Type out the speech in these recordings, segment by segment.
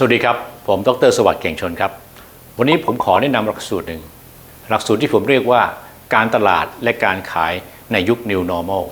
สวัสดีครับ ผมดรสวัสดิ์เก่งชนครับ วันนี้ผมขอแนะนำหลักสูตรหนึ่ง หลักสูตรที่ผมเรียกว่าการตลาดและการขายในยุค New Normal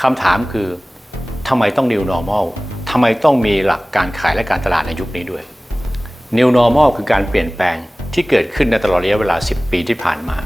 คำถามคือทำไมต้อง New Normal ทำไมต้องมีหลักการขายและการตลาดในยุคนี้ด้วย New Normal คือการเปลี่ยนแปลงที่เกิดขึ้นในตลอดระยะเวลา 10 ปีที่ผ่านมา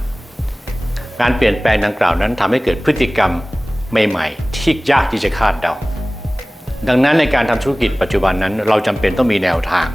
การเปลี่ยนแปลงดังกล่าวนั้นทำให้เกิดพฤติกรรม ใหม่ๆ ที่ยากที่จะคาดเดา ดังนั้นในการทำธุรกิจปัจจุบันนั้น เราจำเป็นต้องมีแนวทาง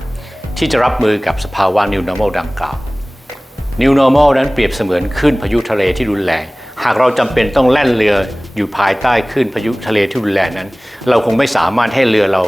ที่จะรับมือกับสภาวะ New Normal ดังกล่าว New Normal นั้นเปรียบเสมือนคลื่นพายุทะเลที่รุนแรง หากเราจำเป็นต้องแล่นเรืออยู่ภายใต้คลื่นพายุทะเลที่รุนแรงนั้น เราคงไม่สามารถให้เรือเรา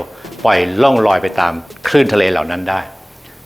ปล่อยล่องลอยไปตามคลื่นทะเลเหล่านั้นได้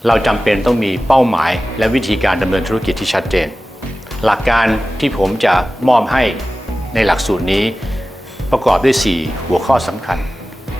เราจำเป็นต้องมีเป้าหมายและวิธีการดำเนินธุรกิจที่ชัดเจน หลักการที่ผมจะมอบให้ ในหลักสูตรนี้ประกอบด้วย 4 หัวข้อสำคัญ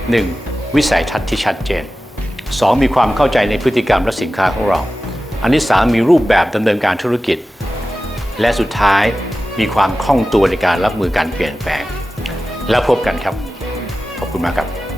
1. วิสัยทัศน์ที่ชัดเจน 2. มีความเข้าใจในพฤติกรรมและสินค้าของเรา อันที่ 3 มีรูปแบบดำเนินการธุรกิจ และสุดท้ายมีความคล่องตัวในการรับมือการเปลี่ยนแปลง แล้วพบกันครับ ขอบคุณมากครับ